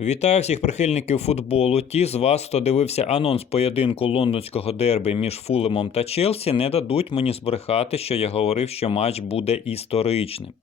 Вітаю всіх прихильників футболу. Ті з вас, хто дивився анонс поєдинку лондонського дерби між Фулемом та Челсі, не дадуть мені збрехати, що я говорив, що матч буде історичним.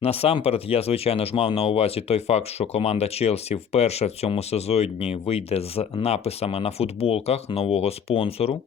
Насамперед, я, звичайно ж, мав на увазі той факт, що команда Челсі вперше в цьому сезоні вийде з написами на футболках нового спонсору.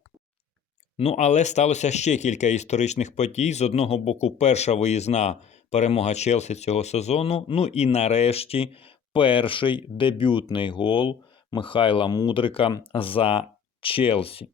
Ну, але сталося ще кілька історичних подій. З одного боку, перша виїзна перемога Челсі цього сезону. Ну і нарешті перший дебютний гол Михайла Мудрика за Челсі.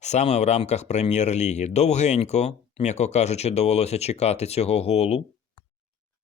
Саме в рамках Прем'єр-ліги. Довгенько, м'яко кажучи, довелося чекати цього голу.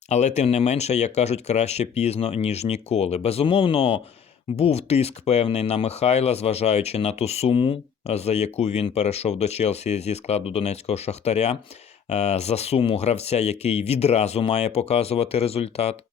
Але тим не менше, як кажуть, краще пізно, ніж ніколи. Безумовно, був тиск певний на Михайла, зважаючи на ту суму, за яку він перейшов до Челсі зі складу Донецького Шахтаря, е, за суму гравця, який відразу має показувати результат.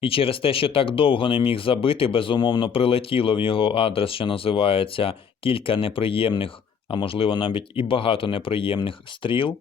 І через те, що так довго не міг забити, безумовно, прилетіло в його адрес, що називається кілька неприємних, а можливо навіть і багато неприємних стріл.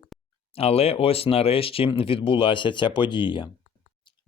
Але ось нарешті відбулася ця подія.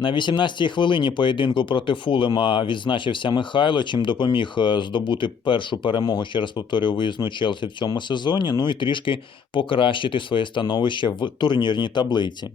На 18-й хвилині поєдинку проти Фулема відзначився Михайло, чим допоміг е, здобути першу перемогу, ще раз повторюю, виїзну Челсі в цьому сезоні, ну і трішки покращити своє становище в турнірній таблиці.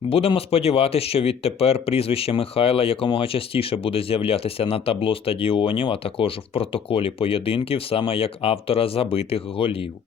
Будемо сподіватися, що відтепер прізвище Михайла якомога частіше буде з'являтися на табло стадіонів, а також в протоколі поєдинків, саме як автора забитих голів.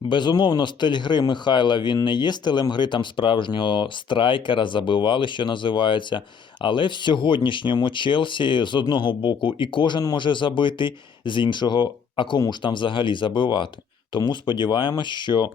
Безумовно, стиль гри Михайла він не є стилем гри там справжнього страйкера, забивали, що називається. Але в сьогоднішньому Челсі з одного боку і кожен може забити, з іншого, а кому ж там взагалі забивати. Тому сподіваємось, що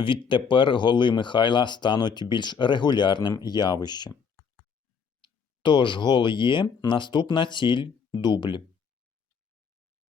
відтепер голи Михайла стануть більш регулярним явищем. Тож гол є, наступна ціль дубль.